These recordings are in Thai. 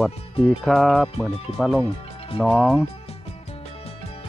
สวัสดีครับเมื่อนี้คิดมาลงน้อง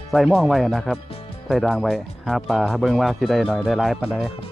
ใส่หม่องไว้นะครับ ใส่รางไว้หาปลาหาเบิ่งว่าสิได้หน่อยได้หลายปานใดครับ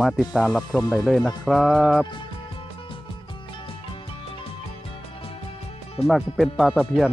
มาติดตามรับชมได้เลยนะครับส่วนมากจะเป็นปลาตะเพียน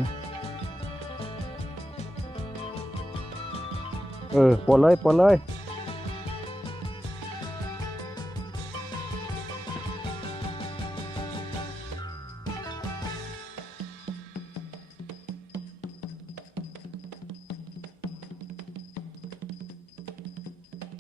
เออปลดเลยปลดเลย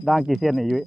ด้างกี่เส้นเนี่ยยุ้ย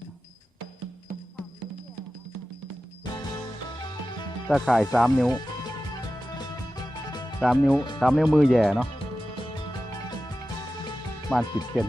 ถ้าขายสามนิ้วสามนิ้วสามนิ้วมือแย่เนาะประมาณสิบเซน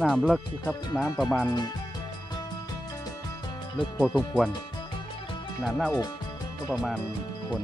น้ำเลิกอยู่ครับน้ำประมาณ ลึกพอสมควรหนาหน้าอกก็ประมาณคน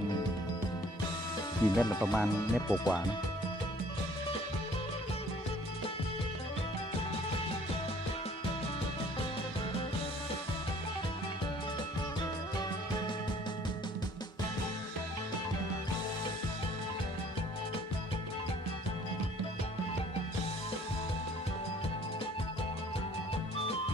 กี่เมตรประมาณเมตรกว่าๆนะ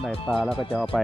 ได้ปลาแล้วก็จะเอาไป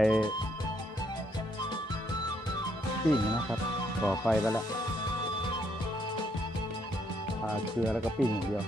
ปิ้งนะครับก่อไฟไปแล้วปลาเกลือแล้วก็ปิ้งอย่างเดียว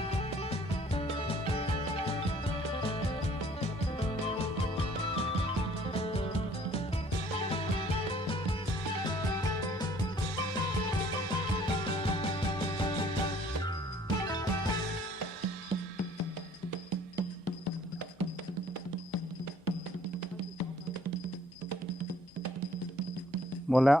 หมดแล้ว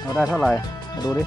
เอาได้เท่าไหร่ มาดูดิ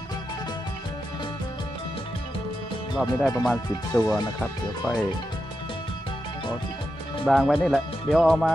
รอบนี้ได้ประมาณสิบตัวนะครับ เดี๋ยวค่อยเอาดางไว้นี่แหละ เดี๋ยวเอามา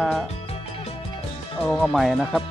เอาเอาใหม่นะครับ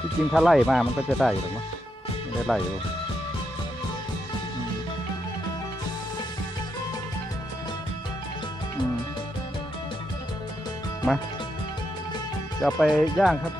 ที่จริงถ้าไล่มามันก็จะได้อยู่หรือมั้งไม่ได้ไล่ มาจะไปย่างครับ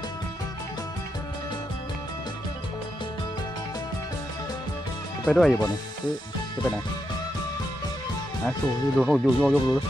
ไปด้วยอยู่บ่นี่หรือจะไปไหนฮะดูดูดูดูดูดูดู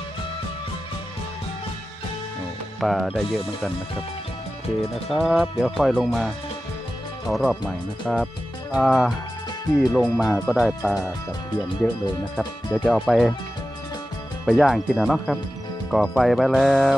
โอ้ปลาได้เยอะเหมือนกันนะครับโอเคนะครับ เดี๋ยวค่อยลงมาเอารอบใหม่นะครับอ่าที่ลงมาก็ได้ปลาตะเพียนเยอะเลยนะครับ เดี๋ยวจะเอาไปไปย่างกินนะเนาะครับ ก่อไฟไปแล้ว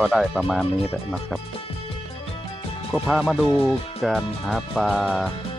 ก็ได้ประมาณนี้แหละนะครับ ก็พามาดูการหาปลา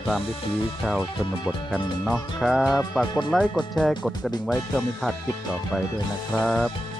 ตามวิถีชาวชนบทกันเนาะครับฝากกดไลค์กดแชร์กดกระดิ่งไว้เพื่อไม่พลาดคลิปต่อไปด้วยนะครับ